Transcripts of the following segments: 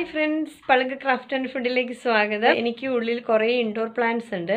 Hi friends Palunku craft and ഫുഡിലേക്ക് സ്വാഗതം. എനിക്ക് ഉള്ളിൽ കുറേ ഇൻഡോർ പ്ലാന്റ്സ് ഉണ്ട്.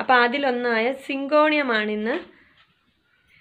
അപ്പോൾ അതിലൊന്നായ സിങ്കോണിയമാണ് ഇന്ന്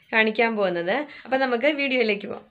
കാണിക്കാൻ പോകുന്നത്. അപ്പോൾ നമുക്ക് വീഡിയോയിലേക്ക് പോകാം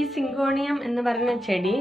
ഈ സിങ്കോണിയം എന്ന് പറയുന്ന ചെടി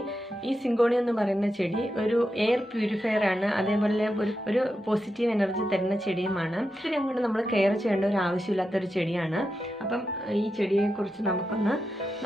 ഈ സിങ്കോണിയം എന്ന് പറയുന്ന ചെടി ഒരു എയർ പ്യൂരിഫയർ ആണ്. അതേപോലെ ഒരു ഒരു പോസിറ്റീവ് എനർജി തരുന്ന ചെടിയുമാണ്. ഇതിനെ അങ്ങോട്ട് നമ്മൾ കെയർ ചെയ്യേണ്ട ഒരു ആവശ്യമില്ലാത്തൊരു ചെടിയാണ്. അപ്പം ഈ ചെടിയെക്കുറിച്ച് നമുക്കൊന്ന്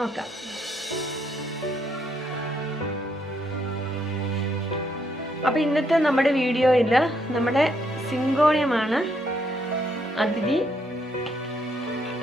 നോക്കാം. അപ്പോൾ ഇന്നത്തെ നമ്മുടെ വീഡിയോയിൽ നമ്മുടെ സിങ്കോണിയമാണ് അതിഥി.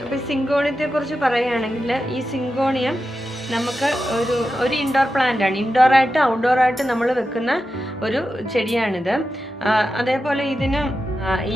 അപ്പോൾ സിങ്കോണിയത്തെ കുറിച്ച് പറയുകയാണെങ്കിൽ ഈ സിങ്കോണിയം നമുക്ക് ഒരു ഒരു ഇൻഡോർ പ്ലാന്റ് ആണ്. ഇൻഡോർ ആയിട്ട് ഔട്ട്ഡോർ ആയിട്ട് നമ്മൾ വെക്കുന്ന ഒരു ചെടിയാണിത്. അതേപോലെ ഇതിന്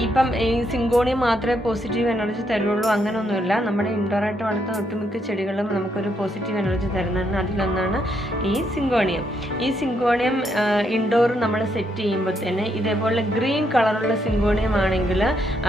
ഇപ്പം ഈ സിങ്കോണി മാത്രമേ പോസിറ്റീവ് എനർജി തരുള്ളൂ അങ്ങനെയൊന്നുമില്ല നമ്മുടെ ഇൻഡോറായിട്ട് വളർത്തുന്ന ഒട്ടുമിക്ക ചെടികളും നമുക്കൊരു പോസിറ്റീവ് എനർജി തരുന്നതാണ് അതിലൊന്നാണ് ഈ സിങ്കോണിയം. ഈ സിങ്കോണിയം ഇൻഡോർ നമ്മൾ സെറ്റ് ചെയ്യുമ്പോൾ തന്നെ ഇതേപോലെ ഗ്രീൻ കളറുള്ള സിങ്കോണിയം ആണെങ്കിൽ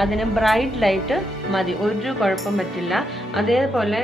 അതിന് ബ്രൈറ്റ് ലൈറ്റ് മതി. ഒരു കുഴപ്പം പറ്റില്ല. അതേപോലെ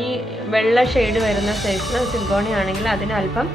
ഈ വെള്ള ഷെയ്ഡ് വരുന്ന സൈസ് സിങ്കോണി ആണെങ്കിൽ അതിന് അല്പം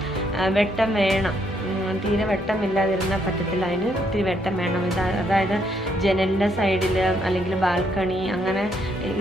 വെട്ടം വേണം. തീരെ വെട്ടമില്ലാതിരുന്നാൽ പറ്റത്തില്ല. അതിന് ഒത്തിരി വെട്ടം വേണം. ഇത് അതായത് ജനലിന്റെ സൈഡിൽ അല്ലെങ്കിൽ ബാൽക്കണി അങ്ങനെ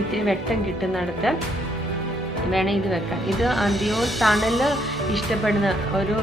ഇത്തിരി വെട്ടം കിട്ടുന്നിടത്ത് വേണം ഇത് വെക്കാൻ ഇത് അധികവും തണൽ ഇഷ്ടപ്പെടുന്ന ഒരു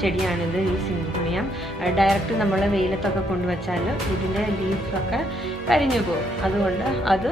ചെടിയാണിത് ഈ സിംഗോണിയം ഡയറക്റ്റ് നമ്മൾ വെയിലത്തൊക്കെ കൊണ്ടുവച്ചാൽ ഇതിന്റെ ലീഫൊക്കെ കരിഞ്ഞു പോകും. അതുകൊണ്ട് അത്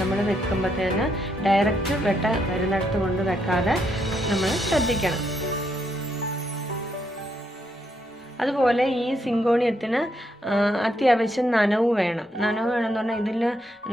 നമ്മൾ വെക്കുമ്പോഴത്തേന് ഡയറക്റ്റ് വെട്ട വരുന്നിടത്ത് കൊണ്ട് വെക്കാതെ നമ്മൾ ശ്രദ്ധിക്കണം. അതുപോലെ ഈ സിങ്കോണിയത്തിന് അത്യാവശ്യം നനവ് വേണം. നനവ് വേണമെന്ന് പറഞ്ഞാൽ ഇതിൽ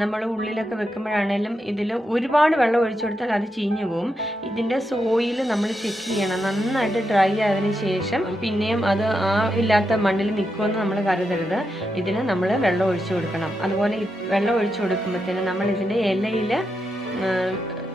നമ്മൾ ഉള്ളിലൊക്കെ വെക്കുമ്പോഴാണേലും ഇതിൽ ഒരുപാട് വെള്ളം ഒഴിച്ചു കൊടുത്താൽ അത് ചീഞ്ഞു പോകും ഇതിന്റെ സോയിൽ നമ്മൾ ചെക്ക് ചെയ്യണം. നന്നായിട്ട് ഡ്രൈ ആയതിനു ശേഷം പിന്നെയും അത് ആ ഇല്ലാത്ത മണ്ണിൽ നിൽക്കുമെന്ന് നമ്മൾ കരുതരുത്. ഇതിന് നമ്മൾ വെള്ളം ഒഴിച്ചു കൊടുക്കണം. അതുപോലെ വെള്ളം ഒഴിച്ചു കൊടുക്കുമ്പോഴത്തേന് നമ്മൾ ഇതിന്റെ ഇലയിൽ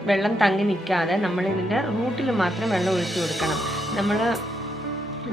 വെള്ളം തങ്ങി നിൽക്കാതെ നമ്മൾ ഇതിന്റെ റൂട്ടിൽ മാത്രം വെള്ളം ഒഴിച്ചു കൊടുക്കണം. നമ്മൾ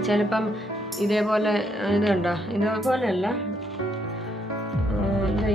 ചിലപ്പം ഇതേപോലെ ഇതുണ്ടോ? ഇതേപോലെയല്ല.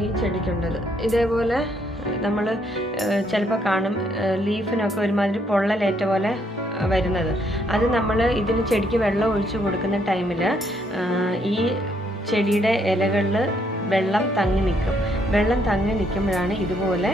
ഈ ചെടിക്കുണ്ടത് ഇതേപോലെ നമ്മൾ ചിലപ്പോൾ കാണും ലീഫിനൊക്കെ ഒരുമാതിരി പൊള്ളലേറ്റ പോലെ വരുന്നത്. അത് നമ്മൾ ഇതിന് ചെടിക്ക് വെള്ളം ഒഴിച്ചു കൊടുക്കുന്ന ടൈമിൽ ഈ ചെടിയുടെ ഇലകളിൽ വെള്ളം തങ്ങി നിൽക്കും വെള്ളം തങ്ങി നിൽക്കുമ്പോഴാണ് ഇതുപോലെ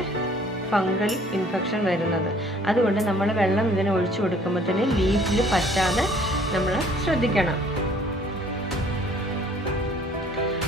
ഫംഗൽ ഇൻഫെക്ഷൻ വരുന്നത്. അതുകൊണ്ട് നമ്മൾ വെള്ളം ഇതിന് ഒഴിച്ചു കൊടുക്കുമ്പോഴത്തേന് ലീഫിൽ പറ്റാതെ നമ്മൾ ശ്രദ്ധിക്കണം.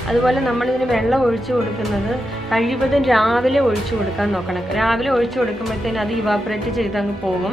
അതുപോലെ നമ്മളിതിന് വെള്ളം ഒഴിച്ചു കൊടുക്കുന്നത് കഴിവതും രാവിലെ ഒഴിച്ചു കൊടുക്കാൻ നോക്കണം. രാവിലെ ഒഴിച്ചു കൊടുക്കുമ്പോഴത്തേന് അത് ഇവാപ്രേറ്റ് ചെയ്ത് അങ്ങ് പോകും.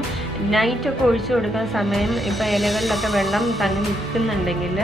നൈറ്റൊക്കെ ഒഴിച്ചു കൊടുക്കുന്ന സമയം ഇപ്പോൾ ഇലകളിലൊക്കെ വെള്ളം തങ്ങി നിൽക്കുന്നുണ്ടെങ്കിൽ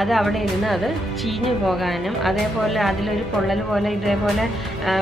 അത് അവിടെ ഇരുന്ന് അത് ചീഞ്ഞു പോകാനും അതേപോലെ അതിലൊരു പൊള്ളൽ പോലെ ഇതേപോലെ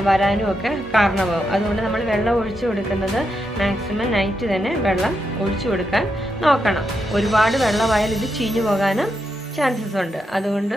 വരാനും ഒക്കെ കാരണമാകും അതുകൊണ്ട് നമ്മൾ വെള്ളം ഒഴിച്ചു കൊടുക്കുന്നത് മാക്സിമം നൈറ്റ് തന്നെ വെള്ളം ഒഴിച്ചു കൊടുക്കാൻ നോക്കണം. ഒരുപാട് വെള്ളമായാൽ ഇത് ചീഞ്ഞു പോകാനും ചാൻസസ് ഉണ്ട്. അതുകൊണ്ട്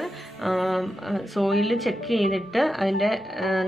സോയിൽ ചെക്ക് ചെയ്തിട്ട് അതിന്റെ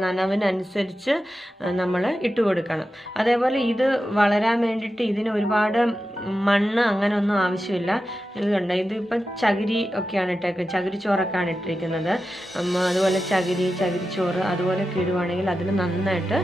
നനവിനനുസരിച്ച് നമ്മൾ ഇട്ട് കൊടുക്കണം. അതേപോലെ ഇത് വളരാൻ വേണ്ടിയിട്ട് ഇതിന് ഒരുപാട് മണ്ണ് അങ്ങനെ ഒന്നും ആവശ്യമില്ല ഇതുണ്ട് ഇതിപ്പോൾ ചകിരി ഒക്കെയാണ് ഇട്ടേക്കുന്നത് ചകിരിച്ചോറൊക്കെയാണ് ഇട്ടിരിക്കുന്നത്. അതുപോലെ ചകിരി ചകിരിച്ചോറ് അതുപോലെ ഇടുവാണെങ്കിൽ അതിൽ നന്നായിട്ട്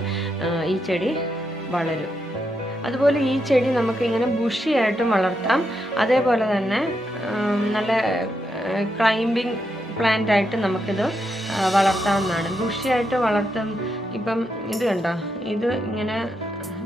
ഈ ചെടി വളരും. അതുപോലെ ഈ ചെടി നമുക്ക് ഇങ്ങനെ ബുഷിയായിട്ടും വളർത്താം. അതേപോലെ തന്നെ നല്ല ക്ലൈംബിങ് പ്ലാന്റ് ആയിട്ട് നമുക്കിത് വളർത്താവുന്നതാണ്. ബുഷിയായിട്ട് വളർത്തും ഇപ്പം ഇത് കണ്ടോ? ഇത് ഇങ്ങനെ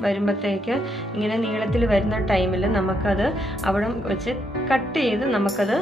വരുമ്പോഴത്തേക്ക് ഇങ്ങനെ നീളത്തിൽ വരുന്ന ടൈമിൽ നമുക്കത് അവിടെ വെച്ച് കട്ട് ചെയ്ത് നമുക്കത്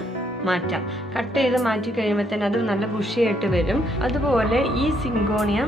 മാറ്റാം. കട്ട് ചെയ്ത് മാറ്റി കഴിയുമ്പോഴത്തേന് അത് നല്ല ബുഷിയായിട്ട് വരും. അതുപോലെ ഈ സിങ്കോണിയ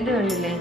ഇത് കണ്ടില്ലേ?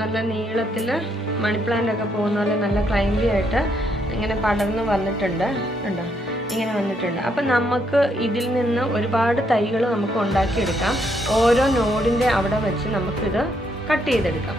നല്ല നീളത്തിൽ മണിപ്ലാന്റ് ഒക്കെ പോകുന്ന പോലെ നല്ല ക്ലൈംബി ആയിട്ട് ഇങ്ങനെ പടർന്ന് വന്നിട്ടുണ്ട്. കണ്ടോ? ഇങ്ങനെ വന്നിട്ടുണ്ട്. അപ്പം നമുക്ക് ഇതിൽ നിന്ന് ഒരുപാട് തൈകൾ നമുക്ക് ഉണ്ടാക്കിയെടുക്കാം. ഓരോ നോഡിന്റെ അവിടെ വെച്ച് നമുക്കിത് കട്ട് ചെയ്തെടുക്കാം.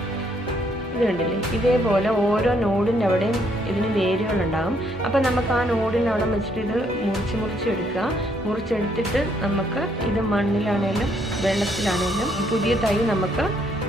ഇത് കണ്ടില്ലേ? ഇതേപോലെ ഓരോ നോഡിന്റെ അവിടെയും ഇതിന് വേരുകളുണ്ടാകും. അപ്പം നമുക്ക് ആ നോഡിന്റെ അവിടെ വെച്ചിട്ട് ഇത് മുറിച്ച് മുറിച്ചെടുക്കുക മുറിച്ചെടുത്തിട്ട് നമുക്ക് ഇത് മണ്ണിലാണേലും വെള്ളത്തിലാണേലും പുതിയ തൈ നമുക്ക്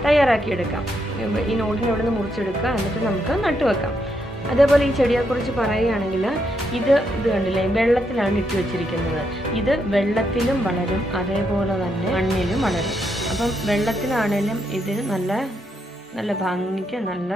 തയ്യാറാക്കിയെടുക്കാം. ഈ നോഡിന്റെ അവിടെ നിന്ന് മുറിച്ചെടുക്കുക. എന്നിട്ട് നമുക്ക് നട്ടുവെക്കാം. അതേപോലെ ഈ ചെടിയെക്കുറിച്ച് പറയുകയാണെങ്കിൽ ഇത് ഇത് കണ്ടില്ലേ വെള്ളത്തിലാണ് ഇട്ട് വെച്ചിരിക്കുന്നത്. ഇത് വെള്ളത്തിലും വളരും അതേപോലെ തന്നെ മണ്ണിലും വളരും. അപ്പം വെള്ളത്തിലാണേലും ഇത് നല്ല നല്ല ഭംഗിക്ക് നല്ല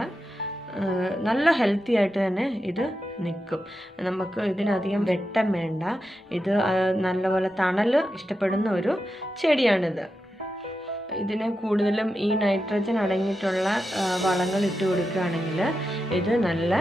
നല്ല ഹെൽത്തി ആയിട്ട് തന്നെ ഇത് നിൽക്കും. നമുക്ക് ഇതിനധികം വെട്ടം വേണ്ട. ഇത് നല്ലപോലെ തണൽ ഇഷ്ടപ്പെടുന്ന ഒരു ചെടിയാണിത്. ഇതിന് കൂടുതലും ഈ നൈട്രജൻ അടങ്ങിയിട്ടുള്ള വളങ്ങൾ ഇട്ട് കൊടുക്കുകയാണെങ്കിൽ ഇത് നല്ല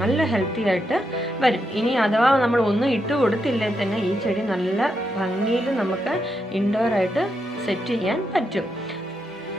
നല്ല ഹെൽത്തി ആയിട്ട് വരും. ഇനി അഥവാ നമ്മൾ ഒന്നും ഇട്ട് കൊടുത്തില്ലേ തന്നെ ഈ ചെടി നല്ല ഭംഗിയിൽ നമുക്ക് ഇൻഡോറായിട്ട് സെറ്റ് ചെയ്യാൻ പറ്റും.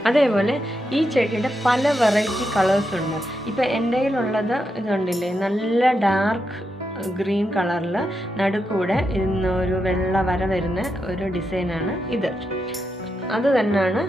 അതേപോലെ ഈ ചെടിയുടെ പല വെറൈറ്റി കളേഴ്സ് ഉണ്ട്. ഇപ്പം എന്റെ കയ്യിലുള്ളത് ഇതുണ്ടില്ലേ നല്ല ഡാർക്ക് ഗ്രീൻ കളറിൽ നടുക്കൂടെ ഇന്ന് ഒരു വെള്ള വര വരുന്ന ഒരു ഡിസൈനാണ് ഇത്. അത് തന്നെയാണ്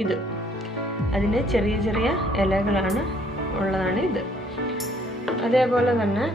ഇത്. അതിന് ചെറിയ ചെറിയ ഇലകളാണ് ഉള്ളതാണ് ഇത്. അതേപോലെ തന്നെ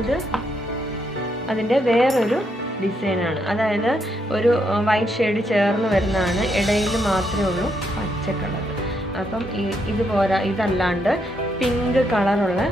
ഇത് അതിന്റെ വേറൊരു ഡിസൈനാണ്. അതായത് ഒരു വൈറ്റ് ഷെയ്ഡ് ചേർന്ന് വരുന്നതാണ്. ഇടയിൽ മാത്രമേ ഉള്ളൂ പച്ച കളർ അപ്പം ഈ ഇത് പോരാ ഇതല്ലാണ്ട് പിങ്ക് കളറുള്ള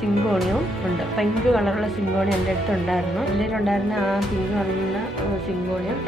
സിങ്കോണിയവും ഉണ്ട്. പിങ്ക് കളറുള്ള സിങ്കോണി എന്റെ അടുത്ത് ഉണ്ടായിരുന്നു എന്റെ ഉണ്ടായിരുന്ന ആ പിങ്ക് കളറുള്ള സിങ്കോണിയം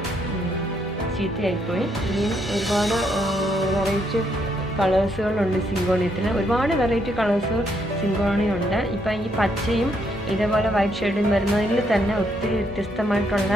ചീത്തയായിപ്പോയി. ഇനിയും ഒരുപാട് വെറൈറ്റി കളേഴ്സുകളുണ്ട് സിങ്കോണിയത്തിൽ ഒരുപാട് വെറൈറ്റി കളേഴ്സ് സിങ്കോണിയുണ്ട്. ഇപ്പം ഈ പച്ചയും ഇതേപോലെ വൈറ്റ് ഷെയ്ഡിൽ വരുന്നതിൽ തന്നെ ഒത്തിരി വ്യത്യസ്തമായിട്ടുള്ള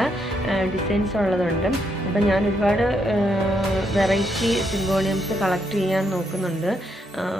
ഡിസൈൻസ് ഉള്ളതുണ്ട്. അപ്പം ഞാൻ ഒരുപാട് വെറൈറ്റി സിങ്കോണിയംസ് കളക്ട് ചെയ്യാൻ നോക്കുന്നുണ്ട്.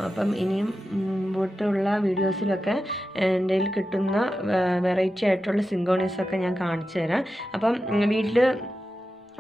അപ്പം ഇനിയും മുമ്പോട്ടുള്ള വീഡിയോസിലൊക്കെ എന്റെ കിട്ടുന്ന വെറൈറ്റി ആയിട്ടുള്ള സിംഗോണിയംസൊക്കെ ഞാൻ കാണിച്ചു തരാം. അപ്പം വീട്ടിൽ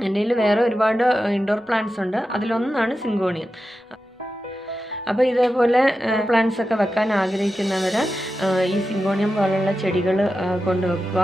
എന്റെ വേറെ ഒരുപാട് ഇൻഡോർ പ്ലാന്റ്സ് ഉണ്ട്. അതിലൊന്നാണ് സിങ്കോണിയം അപ്പോൾ ഇതേപോലെ പ്ലാന്റ്സ് ഒക്കെ വെക്കാൻ ആഗ്രഹിക്കുന്നവർ ഈ സിങ്കോണിയം പോലുള്ള ചെടികൾ കൊണ്ടുവെക്കുക.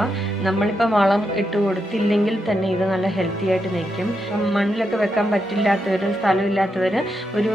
നമ്മളിപ്പോൾ വളം ഇട്ട് കൊടുത്തില്ലെങ്കിൽ തന്നെ ഇത് നല്ല ഹെൽത്തി ആയിട്ട് നിൽക്കും. മണ്ണിലൊക്കെ വെക്കാൻ പറ്റില്ലാത്തവർ സ്ഥലമില്ലാത്തവർ ഒരു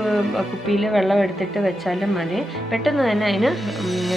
കുപ്പിയിൽ വെള്ളം എടുത്തിട്ട് വെച്ചാലും മതി. പെട്ടെന്ന് തന്നെ അതിന്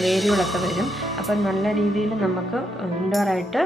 വേരുകളൊക്കെ വരും. അപ്പം നല്ല രീതിയിൽ നമുക്ക് ഇൻഡോറായിട്ട്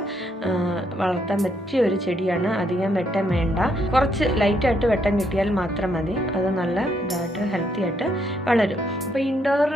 വളർത്താൻ പറ്റിയ ഒരു ചെടിയാണ്. അധികം വെട്ടം വേണ്ട. കുറച്ച് ലൈറ്റായിട്ട് വെട്ടം കിട്ടിയാൽ മാത്രം മതി. അത് നല്ല ഇതായിട്ട് ഹെൽത്തി ആയിട്ട് വളരും. അപ്പോൾ ഇൻഡോർ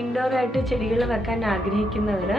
ഇൻഡോറായിട്ട് ചെടികൾ വെക്കാൻ ആഗ്രഹിക്കുന്നവർ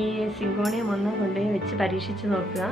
ഈ സിങ്കോണിയം ഒന്ന് കൊണ്ടുപോയി വെച്ച് പരീക്ഷിച്ച് നോക്കുക.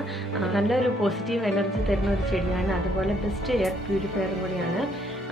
നല്ലൊരു പോസിറ്റീവ് എനർജി തരുന്ന ഒരു ചെടിയാണ്. അതുപോലെ ബെസ്റ്റ് എയർ പ്യൂരിഫയറും കൂടിയാണ്.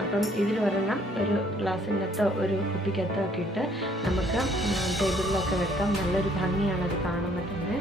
അപ്പം ഇതിൽ ഒരെണ്ണം ഒരു ഗ്ലാസ്സിനകത്തോ ഒരു കുപ്പിക്കകത്തോ ഒക്കെ ഇട്ട് നമുക്ക് ടേബിളിലൊക്കെ വെക്കാം. നല്ലൊരു ഭംഗിയാണത് കാണുമ്പോൾ തന്നെ.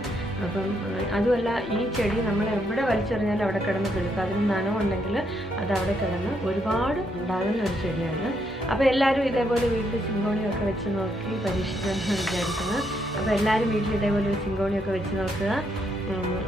അപ്പം അതുമല്ല ഈ ചെടി നമ്മൾ എവിടെ വലിച്ചെറിഞ്ഞാലും അവിടെ കിടന്ന് കിടക്കും അതിന് നനവുണ്ടെങ്കിൽ അത് അവിടെ കിടന്ന് ഒരുപാട് ഉണ്ടാകുന്ന ഒരു ചെടിയാണ്. അപ്പോൾ എല്ലാവരും ഇതേപോലെ വീട്ടിൽ സിങ്കോണിയൊക്കെ വെച്ച് നോക്കി പരീക്ഷിക്കാമെന്ന് വിചാരിക്കുന്നു. അപ്പോൾ എല്ലാവരും വീട്ടിൽ ഇതേപോലെ ഒരു സിങ്കോണിയൊക്കെ വെച്ച് നോക്കുക.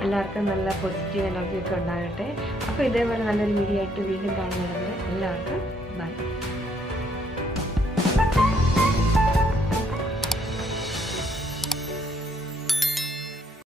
എല്ലാവർക്കും നല്ല പോസിറ്റീവ് എനർജിയൊക്കെ ഉണ്ടാകട്ടെ. അപ്പോൾ ഇതേപോലെ നല്ലൊരു വീഡിയോ ആയിട്ട് വീണ്ടും കാണുന്നത് എല്ലാവർക്കും ബൈ